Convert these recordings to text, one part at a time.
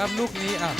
ครับลูกนี้อะ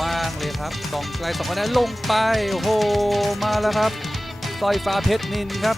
วางเลยครับกองไกลสองคะแนนลงไปโอ้โหมาแล้วครับสร้อยฟ้าเพชรนินครับ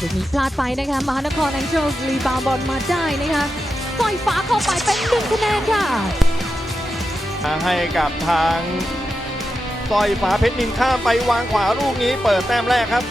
ลูกนี้พลาดไปนะคะมหานครแองเจิลรีบาวบอลมาได้นะคะสร้อยฟ้าเข้าไปเป็นหนึ่งคะแนนค่ะมาให้กับทางสร้อยฟ้าเพชรนินข้ามไปวางขวาลูกนี้เปิดแต้มแรกครับ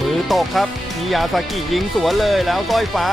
มือตกครับมิยาสากิยิงสวนเลยแล้วสร้อยฟ้า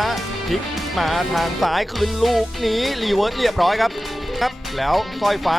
พลิก มาทางซ้ายคืนลูกนี้รีเวิร์สเรียบร้อยครับครับ แล้วสร้อยฟ้า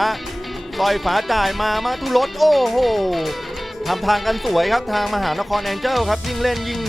สร้อยฟ้าจ่ายมามาทุรสโอ้โหทำทางกันสวยครับทางมหานครแองเจิลครับยิ่งเล่นยิ่ง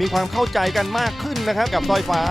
มีความเข้าใจกันมากขึ้นนะครับกับสร้อยฟ้า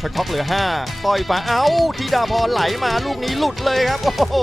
ช็อตช็อกเหลือ5ต่อยฟ้าเอ้าธิดาพรไหลมาลูกนี้หลุดเลยครับ โอ้โห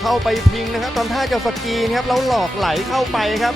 เข้าไปพิงนะครับตอนท่าจะสกีนครับแล้วหลอกไหลเข้าไปครับ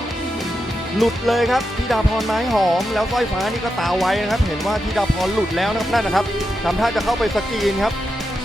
หลุดเลยครับธิดาพรไม้หอม แล้วสร้อยฟ้านี่ก็ตาไว้นะครับ เห็นว่าธิดาพรหลุดแล้วนะครับนั่นนะครับทำท่าจะเข้าไปสกรีนครับ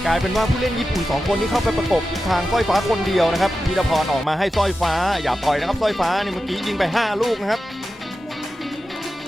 กลายเป็นว่าผู้เล่นญี่ปุ่น 2 คนนี้เข้าไปประกบทางสร้อยฟ้าคนเดียวนะครับธิดาพรออกมาให้สร้อยฟ้า อย่าปล่อยนะครับสร้อยฟ้านี่เมื่อกี้ยิงไป 5 ลูกนะครับ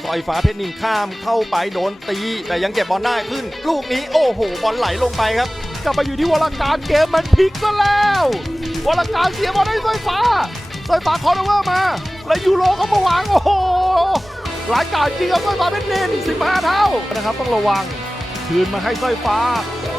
สร้อยฟ้าเพชรนินข้ามเข้าไปโดนตี แต่ยังเก็บบอลได้ขึ้น ลูกนี้โอ้โหบอลไหลลงไปครับกลับมาอยู่ที่วรการเกมมันพลิกซะแล้ววรการเสียบอลให้สายฟ้า สายฟ้าคอร์เนอร์มา แล้วยูโรเขามาวาง โอ้โหหลายการจริงครับสายฟ้าเป็นนิน15 เท่านะครับ ต้องระวังคืนมาให้สายฟ้า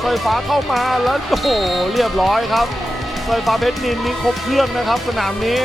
สายฟ้าเข้ามาแล้วโอ้โหเรียบร้อยครับสายฟ้าเพชรนินนี่ครบเครื่องนะครับ สนามนี้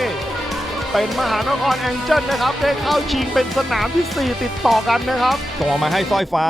เป็นมหานครแองเจิลนะครับได้เข้าชิงเป็นสนามที่ 4 ติดต่อกันนะครับต่อมาให้สร้อยฟ้า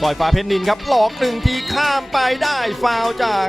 สร้อยฟ้าเพชรนินครับหลอกหนึ่งทีข้ามไปได้ฟาวจาก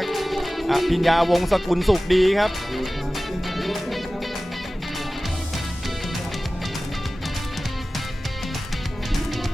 อภิญญาวงศ์สกุลสุขดีครับ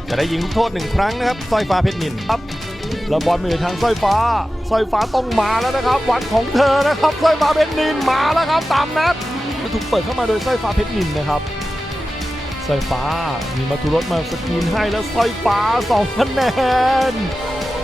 จะได้ยิงลูกโทษหนึ่งครั้งนะครับสร้อยฟ้าเพชรนินครับแล้วบอลมาอยู่ทางสร้อยฟ้าสร้อยฟ้าต้องมาแล้วนะครับ วันของเธอนะครับสร้อยฟ้าเพชรนินมาแล้วครับตามนัดถูกเปิดเข้ามาโดยสร้อยฟ้าเพชรนินนะครับสร้อยฟ้ามีมาทุรสมาสกรีนให้แล้วสร้อยฟ้าสองคะแนน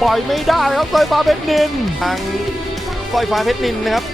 ปล่อยไม่ได้ครับสร้อยฟ้าเพชรนินทาง สร้อยฟ้าเพชรนินนะครับ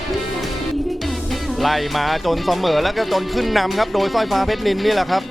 ไล่มาจนเสมอแล้วก็จนขึ้นนำครับ โดยสร้อยฟ้าเพชรนินนี่แหละครับ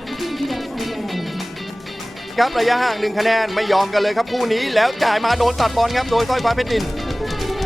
ครับระยะห่างหนึ่งคะแนนไม่ยอมกันเลยครับคู่นี้แล้วจ่ายมาโดนตัดบอลครับ โดยสร้อยฟ้าเพชรนิน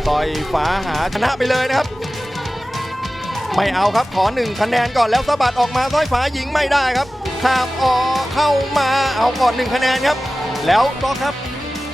สร้อยฟ้าหาชนะไปเลยนะครับ ไม่เอาครับขอหนึ่งคะแนนก่อนแล้วสะบัดออกมาสร้อยฟ้ายิงไม่ได้ครับข้ามออกเข้ามาเอาก่อนหนึ่งคะแนนครับ แล้วบล็อครับ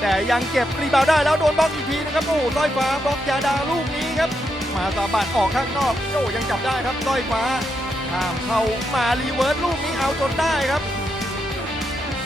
แต่ยังเก็บรีบาวได้แล้วโดนบล็อกอีกทีนะครับ โอ้โหสร้อยฟ้าบล็อกยาดาลูกนี้ครับ มาสาบัดออกข้างนอกโอ้ยังจับได้ครับสร้อยฟ้าข้ามเข้ามารีเวิร์สลูกนี้เอาจนได้ครับ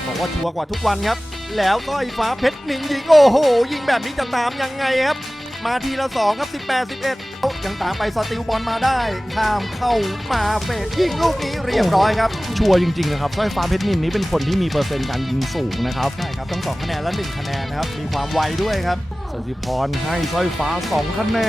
บอกว่าชัวร์กว่าทุกวันครับ แล้วสร้อยฟ้าเพชรนินยิงโอ้โห ยิงแบบนี้จะตามยังไงครับ มาทีละ 2 ครับ 18 11ยังตามไปสติลบอลมาได้ข้ามเข้ามาเฟดยิงลูกนี้เรียบร้อยครับ ชัวร์จริงๆนะครับสร้อยฟ้าเพชรนินนี้เป็นคนที่มีเปอร์เซ็นต์การยิงสูงนะครับใช่ครับทั้งสองคะแนนและ1คะแนนนะครับ มีความไวด้วยครับสติพรให้สร้อยฟ้า 2 คะแน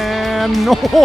น โอ้โห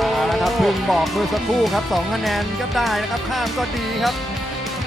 มาแล้วครับเพึ่งบอกเมื่อสักครู่ครับ2คะแนนก็ได้นะครับข้ามก็ดีครับ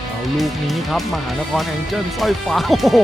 เอาลูกนี้ครับมหานครแองเจิลสร้อยฟ้า โอ้โห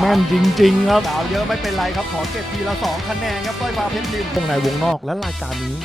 แม่นจริง ๆ ครับดาวเยอะไม่เป็นไรครับ ขอเก็บทีละ 2 คะแนนครับสร้อยฟ้าเพชรดินวงในวงนอกและรายการนี้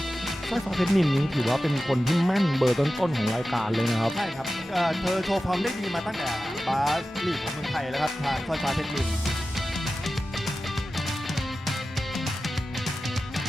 สร้อยฟ้าเพชรนินนี้ถือว่าเป็นคนที่แม่นเบอร์ต้นๆของรายการเลยนะครับใช่ครับเอ่อเธอโชว์ฟอร์มได้ดีมาตั้งแต่บาสลีกของเมืองไทยแล้วครับทางสร้อยฟ้าเพชรดิน